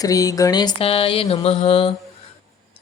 શ્રી ગણેશાય નમઃ.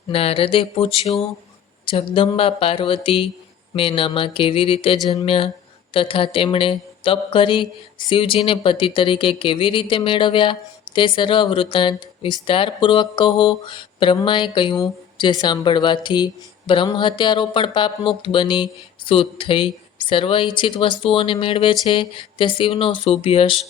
નારદે પૂછ્યું, જગદંબા પાર્વતી મેનામાં કેવી રીતે જન્મ્યા તથા તેમણે તપ કરી શિવજીને પતિ તરીકે કેવી રીતે મેળવ્યા? તે સર્વ વૃત્તાંત વિસ્તારપૂર્વક કહો. બ્રહ્માએ કહ્યું, જે સાંભળવાથી બ્રહ્મ હત્યારો પણ પાપમુક્ત બની, શુદ્ધ થઈ સર્વ ઈચ્છિત વસ્તુઓને મેળવે છે, તે શિવનો શુભ યશ.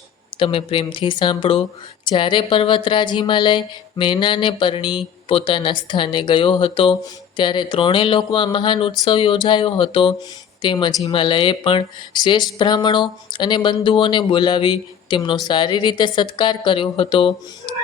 તમે પ્રેમથી સાંભળો. જ્યારે પર્વતરાજ હિમાલય મેનાને પરણી પોતાના સ્થાને ગયો હતો, ત્યારે ત્રણેય લોકમાં મહાન ઉત્સવ યોજાયો હતો. તેમજ હિમાલયે પણ શ્રેષ્ઠ બ્રાહ્મણો અને બંધુઓને બોલાવી તેમનો સારી રીતે સત્કાર કર્યો હતો.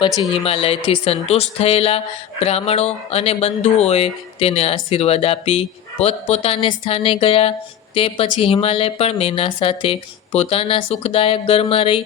પછી હિમાલયથી સંતુષ્ટ થયેલા બ્રાહ્મણો અને બંધુઓએ તેને આશીર્વાદ આપી પોતપોતાને સ્થાને ગયા. તે પછી હિમાલય પણ મેના સાથે પોતાના સુખદાયક ઘરમાં રહી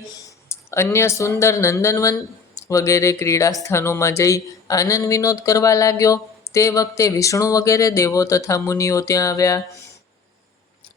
અન્ય સુંદર નંદનવન વગેરે ક્રીડા સ્થાનોમાં જઈ આનંદ વિનોદ કરવા લાગ્યો. તે વખતે વિષ્ણુ વગેરે દેવો તથા મુનિઓ ત્યાં આવ્યા.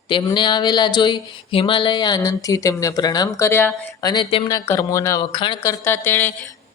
તેમને આવેલા જોઈ હિમાલયે આનંદથી તેમને પ્રણામ કર્યા અને તેમના કર્મોના વખાણ કરતા તેણે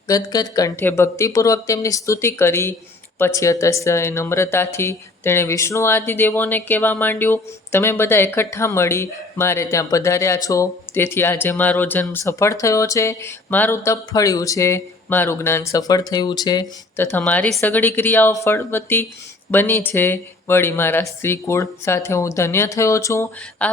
ગદગદ કંઠે ભક્તિપૂર્વક તેમની સ્તુતિ કરી. પછી અતસ્ય નમ્રતાથી તેણે વિષ્ણુ આદિદેવોને કહેવા માંડ્યું, તમે બધા એકઠા મળી મારે ત્યાં પધાર્યા છો. તેથી આજે મારો જન્મ સફળ થયો છે. મારું તપ ફળ્યું છે. મારું જ્ઞાન સફળ થયું છે. તથા મારી સગડી ક્રિયાઓ ફળવતી બની છે. વળી મારા સ્ત્રીકુળ સાથે હું ધન્ય થયો છું. આ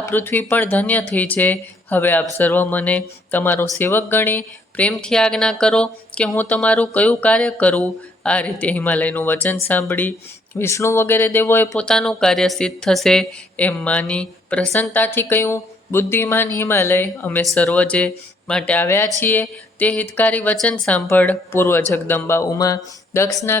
પૃથ્વી પણ ધન્ય થઈ છે. હવે આપ સર્વ મને તમારો સેવક ગણી પ્રેમથી આજ્ઞા કરો કે હું તમારું કયું કાર્ય કરું. આ રીતે હિમાલયનું વચન સાંભળી વિષ્ણુ વગેરે દેવોએ પોતાનું કાર્ય સિદ્ધ થશે એમ માની પ્રસન્નતાથી કહ્યું, બુદ્ધિમાન હિમાલય, અમે સર્વજે માટે આવ્યા છીએ તે હિતકારી વચન સાંભળ. પૂર્વ જગદંબા ઉમા દક્ષના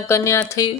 કન્યા થઈ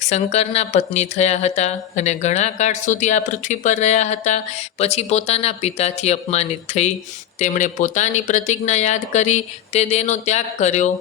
શંકરના પત્ની થયા હતા અને ઘણા કાળ સુધી આ પૃથ્વી પર રહ્યા હતા. પછી પોતાના પિતાથી અપમાનિત થઈ તેમણે પોતાની પ્રતિજ્ઞા યાદ કરી, તે દેહનો ત્યાગ કર્યો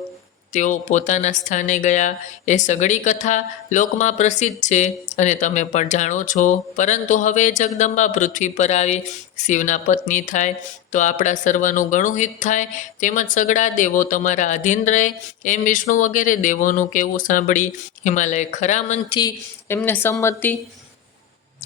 તેઓ પોતાના સ્થાને ગયા. એ સગળી કથા લોકમાં પ્રસિદ્ધ છે અને તમે પણ જાણો છો. પરંતુ હવે જગદંબા પૃથ્વી પર આવી શિવના પત્ની થાય તો આપણા સર્વનું ઘણું હિત થાય. તેમજ સગળા દેવો તમારા અધીન રહે. એમ વિષ્ણુ વગેરે દેવોનું કહેવું સાંભળી હિમાલય ખરા મનથી એમને સંમતિ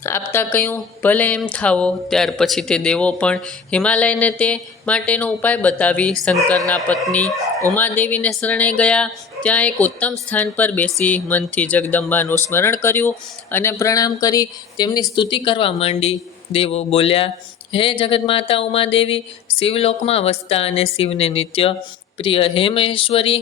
આપતા કહ્યું, ભલે એમ થાવો ત્યાર પછી તે દેવો પણ હિમાલયને તે માટેનો ઉપાય બતાવી શંકરના પત્ની ઉમાદેવીને શરણે ગયા. ત્યાં એક ઉત્તમ સ્થાન પર બેસી મનથી જગદંબાનું સ્મરણ કર્યું અને પ્રણામ કરી તેમની સ્તુતિ કરવા માંડી. દેવો બોલ્યા, હે જગતમાતા ઉમાદેવી, શિવલોકમાં વસતા અને શિવને નિત્ય પ્રિય હે મહેશ્વરી.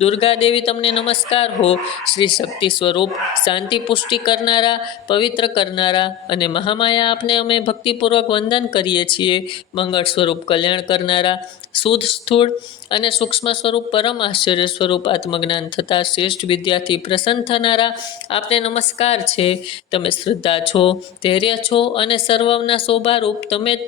દુર્ગા દેવી તમને નમસ્કાર હો. શ્રી શક્તિ સ્વરૂપ, શાંતિ પુષ્ટિ કરનારા, પવિત્ર કરનારા અને મહામાયા આપને અમે ભક્તિપૂર્વક વંદન કરીએ છીએ. મંગળ સ્વરૂપ કલ્યાણ કરનારા, શુદ્ધ સ્થૂળ અને સૂક્ષ્મ સ્વરૂપ પરમ આશ્ચર્ય સ્વરૂપ આત્મજ્ઞાન થતાં શ્રેષ્ઠ વિદ્યાથી પ્રસન્ન થનારા આપને નમસ્કાર છે. તમે શ્રદ્ધા છો, ધૈર્ય છો અને સર્વના શોભારૂપ તમે જ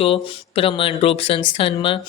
છો. બ્રહ્માંડરૂપ સંસ્થાનમાં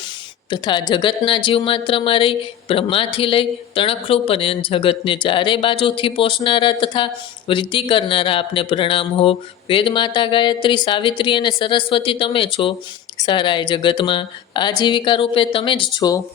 તથા જગતના જીવ માત્રમાં રહી બ્રહ્માથી લઈ તણખરૂપ પર્યંત જગતને ચારે બાજુથી પોષનારા તથા વૃત્તિ કરનારા આપને પ્રણામ હો. વેદ માતા ગાયત્રી, સાવિત્રી અને સરસ્વતી તમે છો. સારા એ જગતમાં આજીવિકા રૂપે તમે જ છો.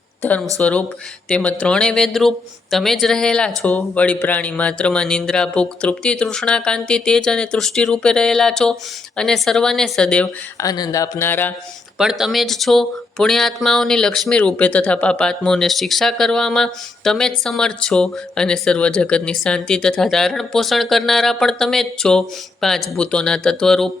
ધર્મ સ્વરૂપ તેમજ ત્રણેય વેદરૂપ તમે જ રહેલા છો. વળી પ્રાણી માત્રમાં નિંદ્રા, ભૂખ, તૃપ્તિ, તૃષ્ણા, કાંતિ, તેજ અને તૃષ્ટિ રૂપે રહેલા છો અને સર્વને સદૈવ આનંદ આપનારા. પણ તમે જ છો. પુણ્યાત્માઓની લક્ષ્મી રૂપે તથા પાપાત્માઓને શિક્ષા કરવામાં તમે જ સમર્થ છો અને સર્વ જગતની શાંતિ તથા ધારણ પોષણ કરનારા પણ તમે જ છો. પાંચ ભૂતોના તત્વરૂપ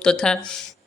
તથા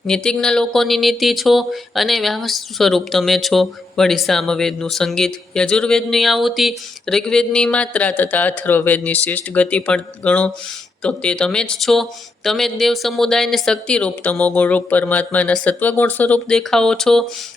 નીતિજ્ઞ લોકોની નીતિ છો અને વ્યાસ સ્વરૂપ તમે છો. વળી સામવેદનું સંગીત, યજુર્વેદની આહુતિ, ઋગ્વેદની માત્રા તથા અથર્વવેદની શ્રેષ્ઠ ગતિ પણ ગણો. તો તે તમે જ છો. તમે જ દેવ સમુદાયને શક્તિરૂપ તમોગુણ રૂપ પરમાત્માના સત્વગુણ સ્વરૂપ દેખાવો છો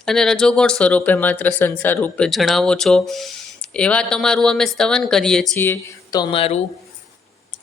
અને રજોગુણ સ્વરૂપે માત્ર સંસાર રૂપે જણાવો છો. એવા તમારું અમે સ્તવન કરીએ છીએ. તો અમારું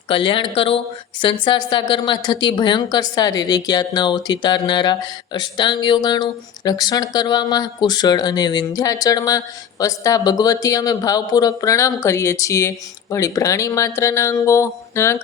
કલ્યાણ કરો. સંસાર સાગરમાં થતી ભયંકર શારીરિક યાતનાઓથી તારનારા અષ્ટાંગ યોગાણું રક્ષણ કરવામાં, કુશળ અને વિંધ્યાચળમાં વસતા ભગવતી અમે ભાવપૂર્વક પ્રણામ કરીએ છીએ. વળી પ્રાણી માત્રના અંગો નાક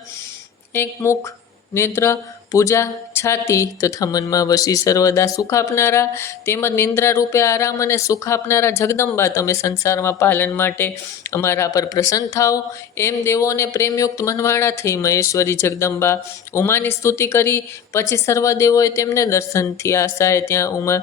એક મુખ, નેત્ર, પૂજા, છાતી તથા મનમાં વસી સર્વદા સુખ આપનારા તેમજ નિંદ્રા રૂપે આરામ અને સુખ આપનારા જગદંબા તમે સંસારમાં પાલન માટે અમારા પર પ્રસન્ન થાઓ. એમ દેવોને પ્રેમયુક્ત મનવાળા થઈ મહેશ્વરી જગદંબા ઉમાની સ્તુતિ કરી. પછી સર્વ દેવોએ તેમને દર્શનથી આશાએ ત્યાં ઉમા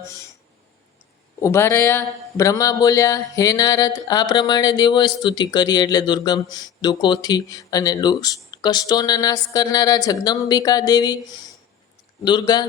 ઊભા રહ્યા. બ્રહ્મા બોલ્યા, હે નારદ, આ પ્રમાણે દેવોએ સ્તુતિ કરી એટલે દુર્ગમ દુઃખોથી અને કષ્ટોના નાશ કરનારા જગદંબિકા દેવી, દુર્ગા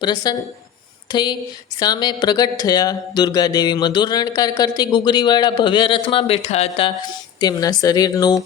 પ્રસન્ન થઈ સામે પ્રગટ થયા. દુર્ગા દેવી મધુર રણકાર કરતી ગુગરીવાળા ભવ્ય રથમાં બેઠા હતા. તેમના શરીરનું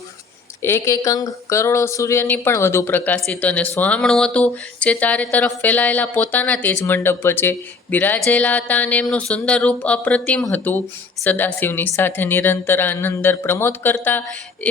એક એક અંગ કરોડો સૂર્યની પણ વધુ પ્રકાશિત અને સુહામણું હતું, જે ચારે તરફ ફેલાયેલા પોતાના તેજ મંડપ વચ્ચે બિરાજેલા હતા અને એમનું સુંદર રૂપ અપ્રતિમ હતું. સદાશિવની સાથે નિરંતર આનંદર પ્રમોદ કરતા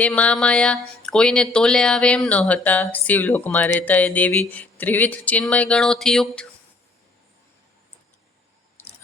એ મા માયા કોઈને તોલે આવે એમ ન હતા. શિવલોકમાં રહેતા એ દેવી ત્રિવિધ ચિન્મય ગણોથી યુક્ત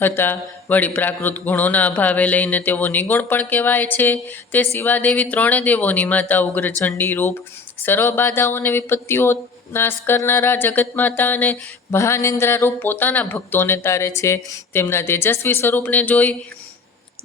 હતા. વળી પ્રાકૃત ગુણોના અભાવે લઈને તેઓ નિગુણ પણ કહેવાય છે. તે શિવાદેવી ત્રણે દેવોની માતા ઉગ્ર ચંડી રૂપ, સર્વ બાધાઓને વિપત્તિઓ નાશ કરનારા જગત માતા અને મહાનિંદ્રા રૂપ પોતાના ભક્તોને તારે છે. તેમના તેજસ્વી સ્વરૂપને જોઈ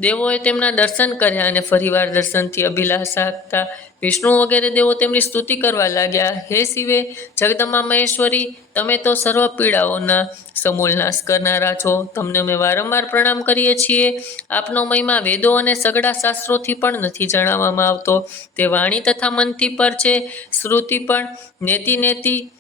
દેવોએ તેમના દર્શન કર્યા અને ફરીવાર દર્શનથી અભિલાષા આપતા વિષ્ણુ વગેરે દેવો તેમની સ્તુતિ કરવા લાગ્યા. હે શિવે, જગદંબા મહેશ્વરી, તમે તો સર્વ પીડાઓના સમૂળ નાશ કરનારા છો. તમને અમે વારંવાર પ્રણામ કરીએ છીએ. આપનો મહિમા વેદો અને સગડા શાસ્ત્રોથી પણ નથી જણાવવામાં આવતો. તે વાણી તથા મનથી પર છે. શ્રુતિ પણ નેતિ નેતિ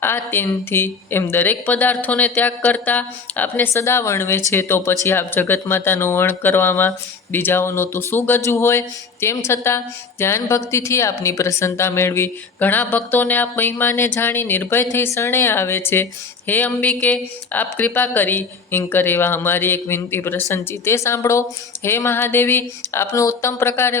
આ તેનથી એમ દરેક પદાર્થોને ત્યાગ કરતા આપને સદા વર્ણવે છે, તો પછી આપ જગત માતાનું વર્ણ કરવામાં બીજાઓનું તો શું ગજું હોય. તેમ છતાં ધ્યાન ભક્તિથી આપની પ્રસન્નતા મેળવી ઘણા ભક્તોને આપ મહિમાને જાણી નિર્ભય થઈ શરણે આવે છે. હે અંબિકે, આપ કૃપા કરી હિંકર એવા અમારી એક વિનંતી પ્રસન્ન ચિત્તે સાંભળો. હે મહાદેવી, આપનું ઉત્તમ પ્રકારે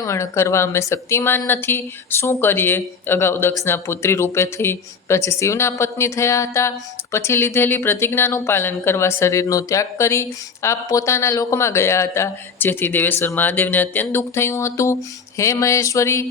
વર્ણ કરવા અમે શક્તિમાન નથી. શું કરીએ? અગાઉ દક્ષના પુત્રી રૂપે થઈ પછી શિવના પત્ની થયા હતા. પછી લીધેલી પ્રતિજ્ઞાનું પાલન કરવા શરીરનો ત્યાગ કરી આપ પોતાના લોકમાં ગયા હતા. જેથી દેવેશ્વર મહાદેવને અત્યંત દુઃખ થયું હતું. હે મહેશ્વરી,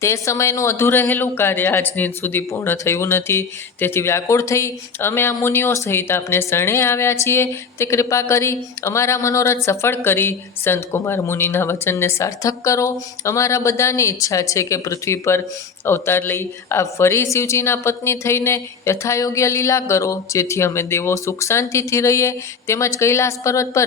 તે સમયનું અધુ રહેલું કાર્ય આજની સુધી પૂર્ણ થયું નથી. તેથી વ્યાકુળ થઈ અમે આ મુનિઓ સહિત આપને શરણે આવ્યા છીએ. તે કૃપા કરી અમારા મનોરથ સફળ કરી સંતકુમાર મુનિના વચનને સાર્થક કરો. અમારા બધાની ઈચ્છા છે કે પૃથ્વી પર અવતાર લઈ આ ફરી શિવજીના પત્ની થઈને યથાયોગ્ય લીલા કરો, જેથી અમે દેવો સુખ શાંતિથી રહીએ. તેમજ કૈલાસ પર્વત પર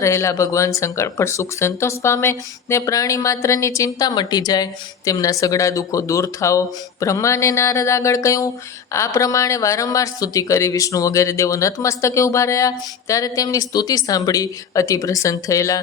રહેલા ભગવાન શંકર પર સુખ સંતોષ પામે ને પ્રાણી માત્રની ચિંતા મટી જાય. તેમના સગડા દુઃખો દૂર થાઓ. બ્રહ્માને નારદ આગળ કહ્યું, આ પ્રમાણે વારંવાર સ્તુતિ કરી વિષ્ણુ વગેરે દેવો નતમસ્તકે ઊભા રહ્યા. ત્યારે તેમની સ્તુતિ સાંભળી અતિ પ્રસન્ન થયેલા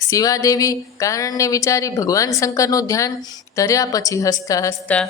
શિવાદેવી કારણને વિચારી ભગવાન શંકરનું ધ્યાન ધર્યા પછી હસતા હસતા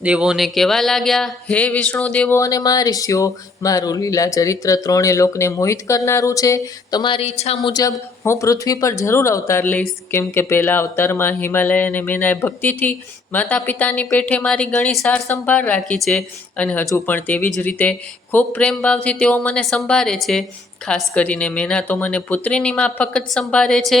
દેવોને કહેવા લાગ્યા, હે વિષ્ણુ દેવો અને મહારિષિઓ મારું લીલા ચરિત્ર ત્રણે લોકને મોહિત કરનારું છે. તમારી ઈચ્છા મુજબ હું પૃથ્વી પર જરૂર અવતાર લઈશ. કેમ કે પહેલા અવતારમાં હિમાલય અને મેનાએ ભક્તિથી માતા પિતાની પેઠે મારી ઘણી સાર સંભાળ રાખી છે અને હજુ પણ તેવી જ રીતે ખૂબ પ્રેમભાવથી તેઓ મને સંભાળે છે. ખાસ કરીને મેના તો મને પુત્રીની માફક જ સંભાળે છે.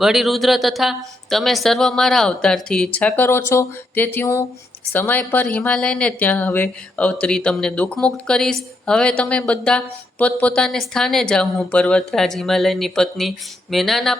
વળી રુદ્ર તથા તમે સર્વ મારા અવતારથી ઈચ્છા કરો છો. તેથી હું સમય પર હિમાલયને ત્યાં હવે અવતરી તમને દુઃખમુક્ત કરીશ. હવે તમે બધા પોતપોતાને સ્થાને જાઓ. હું પર્વતરાજ હિમાલયની પત્ની મેનાના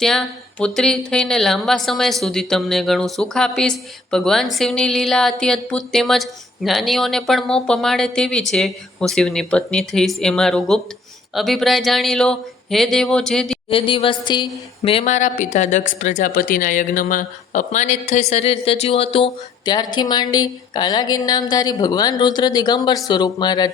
ત્યાં પુત્રી થઈને લાંબા સમય સુધી તમને ઘણું સુખ આપીશ. ભગવાન શિવની લીલા અતિ અદ્ભુત તેમજ જ્ઞાનીઓને પણ મોં પમાડે તેવી છે. હું શિવની પત્ની થઈશ એ મારું ગુપ્ત અભિપ્રાય જાણી લો. હે દેવો જે જે દિવસથી મેં મારા પિતા દક્ષ પ્રજાપતિના યજ્ઞમાં અપમાનિત થઈ શરીર ત્યજ્યું હતું. ત્યારથી માંડી કાલાગીન નામધારી ભગવાન રુદ્ર દિગંબર સ્વરૂપ મારા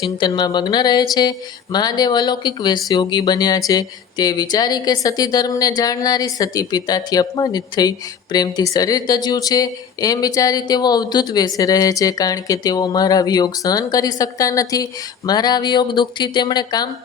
ચિંતનમાં મગ્ન રહે છે. મહાદેવ અલૌકિક વેશ યોગી બન્યા છે. તે વિચારી કે સતી ધર્મને જાણનારી સતી પિતાથી અપમાનિત થઈ પ્રેમથી શરીર તજ્યું છે. એમ વિચારી તેઓ અવધૂત વેશે રહે છે કારણ કે તેઓ મારા વિયોગ સહન કરી શકતા નથી. મારા વિયોગ દુઃખથી તેમણે કામ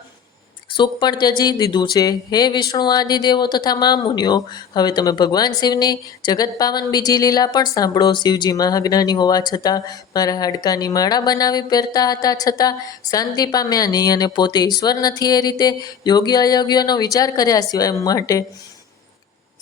સુખ પણ ત્યજી દીધું છે. હે વિષ્ણુ આદિ દેવો તથા મા મુનિઓ હવે તમે ભગવાન શિવની જગત પાવન બીજી લીલા પણ સાંભળો. શિવજી મહાજ્ઞાની હોવા છતાં, મારા હાડકાની માળા બનાવી પહેરતા હતા છતાં, શાંતિ પામ્યા નહીં અને પોતે ઈશ્વર નથી એ રીતે યોગ્ય અયોગ્યનો વિચાર કર્યા સિવાય માટે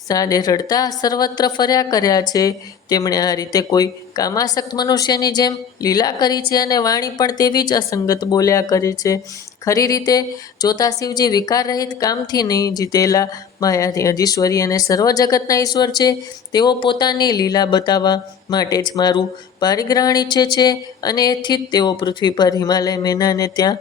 સાદે રડતા સર્વત્ર ફર્યા કર્યા છે. તેમણે આ રીતે કોઈ કામાસક્ત મનુષ્યની જેમ લીલા કરી છે અને વાણી પણ તેવી જ અસંગત બોલ્યા કરે છે. ખરી રીતે જોતા શિવજી વિકાર રહિત કામથી નહીં જીતેલા માયાથી અધીશ્વરી અને સર્વ જગતના ઈશ્વર છે, તેઓ પોતાની લીલા બતાવવા માટે જ મારું પારિગ્રહણ ઈચ્છે છે અને એથી જ તેઓ પૃથ્વી પર હિમાલય મેનાને ત્યાં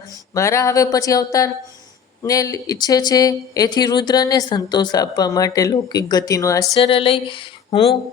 મારા હવે પછી અવતાર ને ઈચ્છે છે એથી રુદ્રને સંતોષ આપવા માટે લૌકિક ગતિનો આશ્ચર્ય લઈ હું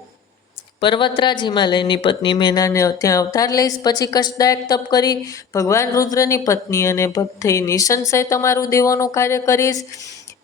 પર્વતરાજ હિમાલયની પત્ની મેનાને ત્યાં અવતાર લઈશ. પછી કષ્ટદાયક તપ કરી ભગવાન રુદ્રની પત્ની અને ભક્ત થઈ નિસંશય તમારું દેવોનું કાર્ય કરીશ.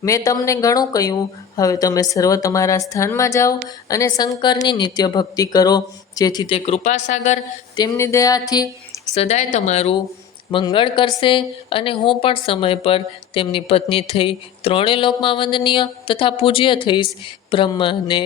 મેં તમને ઘણું કહ્યું. હવે તમે સર્વ તમારા સ્થાનમાં જાઓ અને શંકરની નિત્ય ભક્તિ કરો. જેથી તે કૃપાસાગર, તેમની દયાથી સદાય તમારું મંગળ કરશે અને હું પણ સમય પર તેમની પત્ની થઈ ત્રણેય લોકમાં વંદનીય તથા પૂજ્ય થઈશ. બ્રહ્માને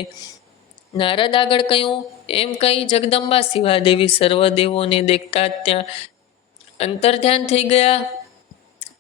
નારદ આગળ કહ્યું, એમ કહી જગદંબા શિવાદેવી સર્વદેવોને દેખતા ત્યાં અંતર્ધ્યાન થઈ ગયા.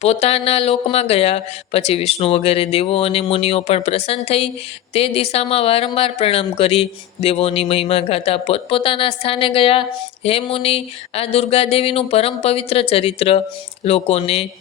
પોતાના લોકમાં ગયા. પછી વિષ્ણુ વગેરે દેવો અને મુનિઓ પણ પ્રસન્ન થઈ. તે દિશામાં વારંવાર પ્રણામ કરી. દેવોની મહિમા ગાતા પોતપોતાના સ્થાને ગયા. હે મુનિ, આ દુર્ગા દેવીનું પરમ પવિત્ર ચરિત્ર. લોકોને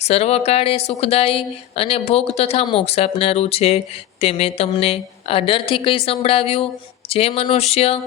સર્વકાળે સુખદાયી અને ભોગ તથા મોક્ષ આપનારું છે. તે મેં તમને આદરથી કંઈ સંભળાવ્યું? જે મનુષ્ય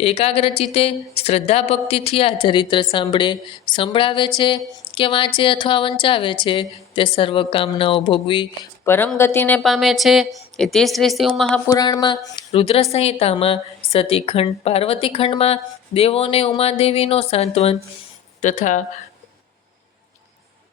એકાગ્ર ચિત્તે શ્રદ્ધા ભક્તિથી આ ચરિત્ર સાંભળે, સંભળાવે છે કે વાંચે અથવા વંચાવે છે, તે સર્વ કામનાઓ ભોગવી પરમ ગતિને પામે છે. એ તે શ્રી શિવ મહાપુરાણમાં, રુદ્ર સંહિતામાં, સતીખંડ પાર્વતી ખંડમાં, દેવોને ઉમાદેવીનો સાંત્વન તથા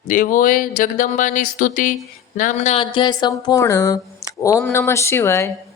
દેવોએ જગદંબાની સ્તુતિ નામના અધ્યાય સંપૂર્ણ. ઓમ નમઃ શિવાય.